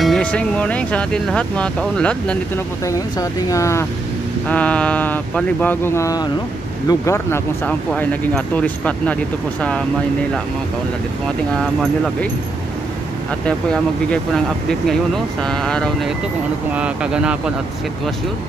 Amazing morning sa ating lahat mga kaunlad. Nandito na po tayo ngayon sa ating uh, uh, panibagong uh, ano, lugar na kung saan po ay naging uh, tourist spot na dito po sa Manila mga kaunlad. Dito po ating uh, Manila Bay. At tayo po ay magbigay po ng update ngayon no, sa araw na ito kung ano pong uh, kaganapan at sitwasyon.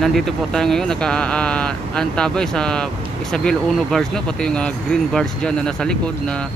Nandito po tayo ngayon naka-antabay uh, sa Isabel Uno bars no, pati yung uh, green bars dyan na nasa likod na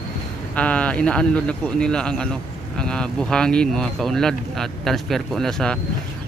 uh, ina-unload na po nila ang ano ang uh, buhangin mga kaunlad at transfer po nila sa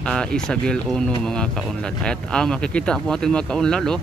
uh, Isabel Uno mga kaunlad. At uh, makikita po natin mga kaunlad oh.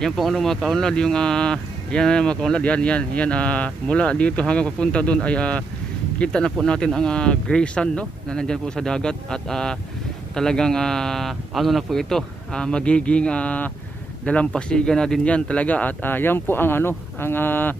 yan po ano mga kaunlad yung uh, yan mga kaunlad yan yan, yan uh, mula dito hanggang papunta doon ay uh, kita na po natin ang uh, gray sand no na nandyan po sa dagat. At uh, talagang uh, ano na po ito uh, magiging uh, dalampasigan na din yan talaga. At uh, yan po ang ano ang uh,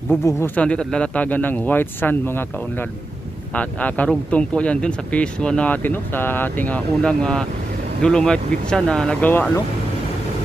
bubuhusan dito at lalatagan ng white sand mga kaunlad at uh, karugtong po yan dun sa phase 1 natin no? Sa ating uh, unang uh, dolomite beach na nagawa no?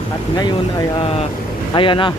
At ngayon ay uh, ayan na.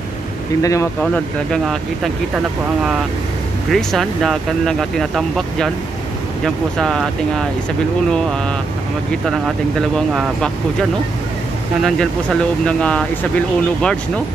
Tingnan niyo mga kaunod talagang uh, kitang kita na po ang uh, gray sand na kanilang uh, tinatambak dyan. Dyan po sa ating uh, Isabel 1 uh, magitan ng ating dalawang uh, bako dyan no? Na nandyan po sa loob ng uh, Isabel 1 barge no?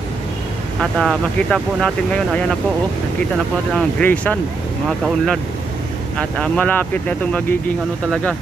At uh, makita po natin ngayon ayan na po oh. Nakita na po natin ang gray sand mga kaunlad at uh, malapit na itong magiging ano talaga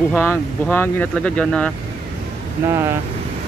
buhang buhangin na talaga dyan na na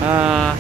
uh,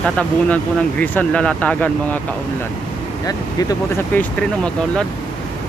tatabunan po ng grisan lalatagan mga kaunlad. Yan dito po tayo sa page 3 no mga kaunlad.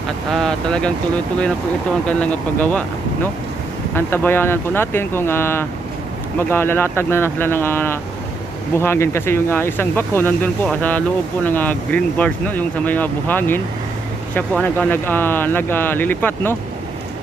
At uh, talagang tuloy tuloy na po ito ang kanilang paggawa no? Antabayanan po natin kung uh, maglalatag na sila ng uh, buhangin. Kasi yung uh, isang bako nandun po uh, sa loob po ng uh, green bars no? Yung sa may uh, buhangin siya po ang nag, nag, uh, nag uh, lilipat no?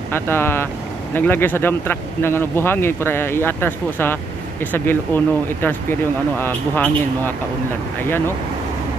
At uh, naglagay sa dump truck ng ano buhangin para iatras po sa Isabel Uno i-transfer yung ano uh, buhangin mga kaunlad. Ayan no?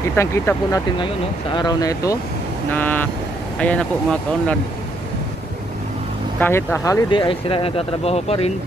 Kitang kita po natin ngayon no? Sa araw na ito na ayan na po mga kaunlad. Kahit uh, holiday ay sila nagtatrabaho pa rin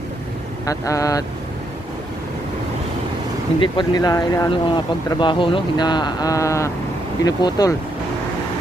at uh, hindi pa rin nila inaano ang pagtrabaho no? Ina uh, pinuputol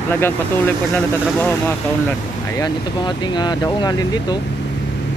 talagang patuloy pa na nagtatrabaho mga kaunlad. Ayan ito pang ating uh, daungan din dito.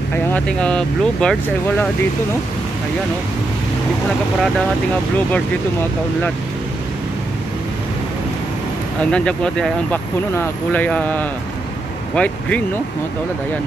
Ay ang ating uh, bluebirds ay wala dito no? Ayan no hindi po nagkaparada ang ating uh, bluebirds dito mga kaunlad. Ang nandiyan po natin ay ang back po no na kulay uh, white green no? Mga kaunlad ayan.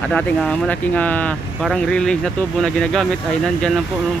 At ating uh, malaking uh, parang railing na tubo na ginagamit ay nandyan lang po no,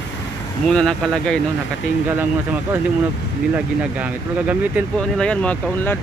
muna nakalagay no? Nakatingga lang muna sa mga kaunlad hindi muna nila ginagamit. Pero gagamitin po nila yan mga kaunlad.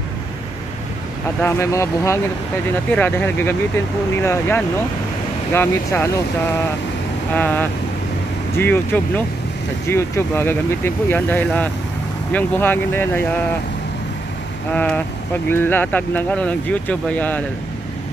At uh, may mga buhangin po tayo natira dahil gagamitin po nila yan no? Gamit sa ano sa uh, geotube no? Sa geotube uh, gagamitin po yan dahil uh, yung buhangin na yan ay uh, uh, paglatag ng ano ng geotube ay uh,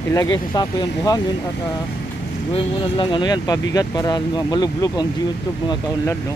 ilagay sa sako yung buhangin at uh, gawin mo na lang ano yan pabigat para malublob ang geotube mga kaunlad no?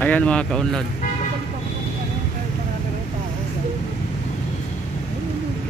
Ayan mga kaunlad.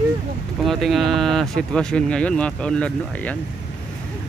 Ito pang ating uh, sitwasyon ngayon mga kaunlad no? Ayan.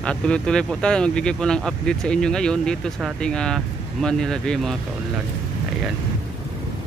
At tuloy-tuloy po tayo magbigay po ng update sa inyo ngayon dito sa ating uh, Manila Bay mga kaunlad. Ayan.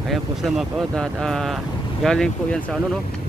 Ayan po sila mga kaunlad. At uh, galing po yan sa ano no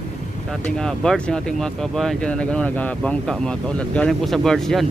sa ating uh, birds yung ating mga kabayan dyan na nag, ano, nagbangka mga kaunlad galing po sa birds yan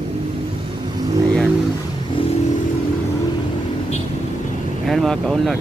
ayan. Ayan mga kaunlad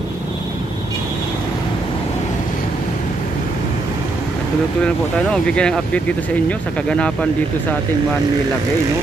at tuloy-tuloy na po tayo magbigay ng update dito sa inyo sa kaganapan dito sa ating Manila Bay no?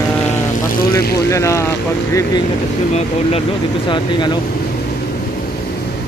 Uh, patuloy po nila na pag-gripping ito sa mga kaunlad no? dito sa ating ano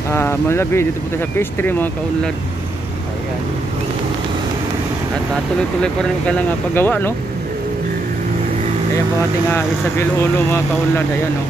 uh, Manila Bay. Dito po tayo sa 3 mga kaunlad at uh, tuloy-tuloy pa rin ang kailang uh, paggawa no? Ayan po ating uh, Isabel Uno mga kaunlad ayan no?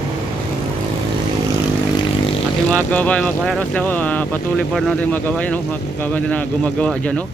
Ating mga kababayan mga kababayan sila uh, patuloy pa rin natin mga kababayan no? Mga kababayan na gumagawa dyan no?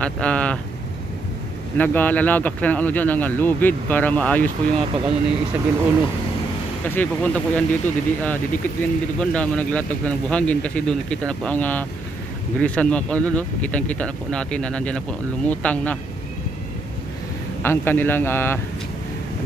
At uh, naglalagak sila ng ano dyan ng lubid para maayos po yung uh, pag ano ni Isabel Uno kasi papunta po yan dito didi, uh, didikit yan dito banda naglatag ng buhangin kasi doon kita na po ang uh, grisan mga kaulo no? kitang kita na po natin na nandiyan na po lumutang na ang kanilang uh,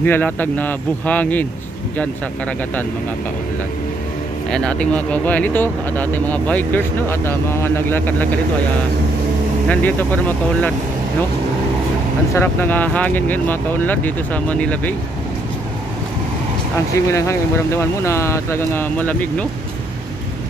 nilalatag na buhangin dyan sa karagatan mga kaulan ayan ating mga kabayan dito at ating mga bikers no? at uh, mga naglakad-lakad dito ay uh, nandito pa mga kaunlad no? ang sarap ng ah, hangin ngayon mga kaunlad dito sa Manila Bay ang simoy ng hangin maramdaman mo na talagang ah, malamig no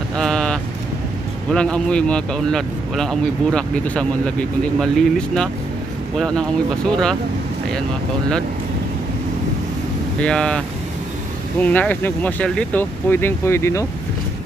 at ah, walang amoy mga kaunlad. Walang amoy burak dito sa Manila Bay kundi malinis na. Wala nang amoy basura. Ayan mga kaunlad. Kaya kung nais nyo pumasyal dito pwedeng pwede no?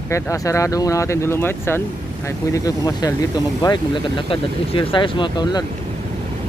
Kahit uh, sarado muna natin Dolomite Sun ay pwede kayo pumasyal dito magbike maglakad-lakad. At exercise mga kaunlad.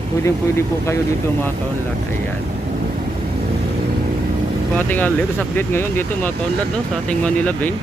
Pwedeng pwede po kayo dito mga kaunlad. Ayan. So ating uh, latest update ngayon dito mga kaunlad no, sa ating Manila Bay.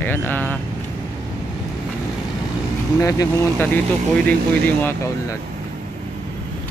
Ayan ah uh, kung nais nyo pumunta dito pwedeng pwede mga kaunlad.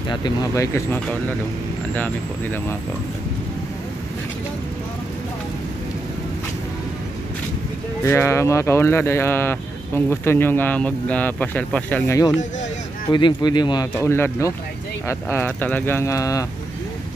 Ating mga bikers mga kaunlad oh. ang dami po nila mga kaunlad. Kaya mga kaunlad ay uh, kung gusto nyo uh, magpasyal-pasyal uh, ngayon pwedeng pwede mga kaunlad no? At uh, talagang uh,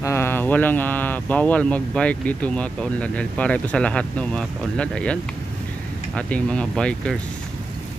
uh, walang uh, bawal magbike dito mga kaunlad. Dahil para ito sa lahat no mga kaunlad ayan. Ating mga bikers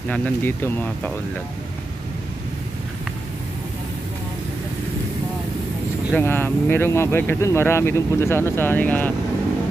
na nandito mga kaunlad. So, uh, merong mga bikers dun marami dun punta sa ano sa uh,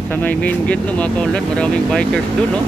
sa may main gate no mga kaunlad. Maraming bikers dun no?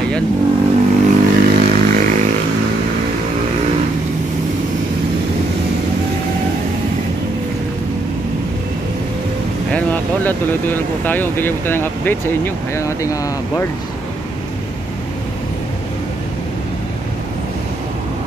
Ayan. Ayan mga kaulad tuloy-tuloy po tayo. Bigyan po tayo ng update sa inyo. Ayan ang ating uh, birds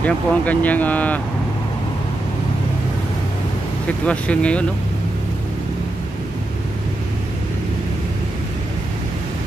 yan po ang kanyang uh, sitwasyon ngayon no?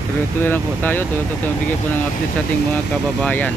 Tuloy-tuloy lang po tayo. Tuloy-tuloy bigay po ng update sa ating mga kababayan.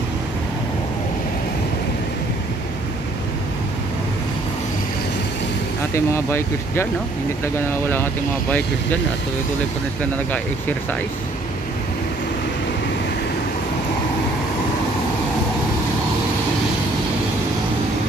Ating mga bikers dyan no? hindi talaga na wala ang ating mga bikers dyan. At tuloy-tuloy po na na nag-exercise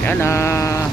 yan ah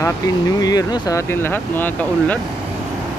happy new year no sa ating lahat mga kaunlad.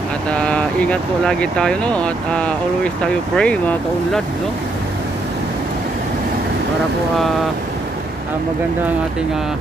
At uh, ingat po lagi tayo no at uh, always tayo pray mga kaunlad no. Para po uh, uh, maganda ang ating uh,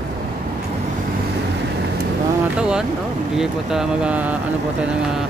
mga katawan no. Bigay po tayo mag uh, ano po tayo ng uh,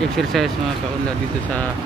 exercise mga kaunlad dito sa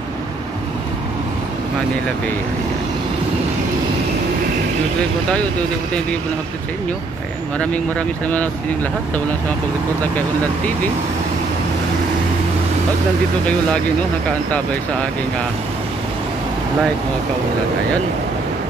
Manila Bay tuloy po tayo tuloy po tayo bigay po ng update sa inyo. Ayan, maraming maraming salamat sa inyong lahat sa walang sama pag-reporta kay Unlad TV at nandito kayo lagi no nakaantabay sa aking uh, live mga kaunlad ayan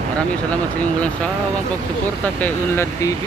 maraming salamat sa inyong walang sawang pagsuporta kay Unlad TV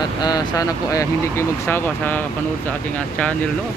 at uh, sana po ay hindi kayo magsawa sa panood sa aking uh, channel no.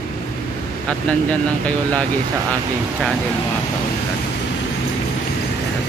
At nandyan lang kayo lagi sa aking channel mga kaunlad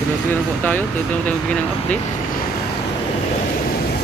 tuloy-tuloy na po tayo tuloy-tuloy ng update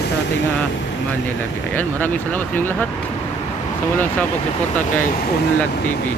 sa ating uh, Manila ayan maraming salamat sa inyong lahat sa walang sawang suporta kay Unlad TV.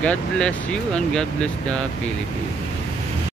God bless you and God bless the Philippines.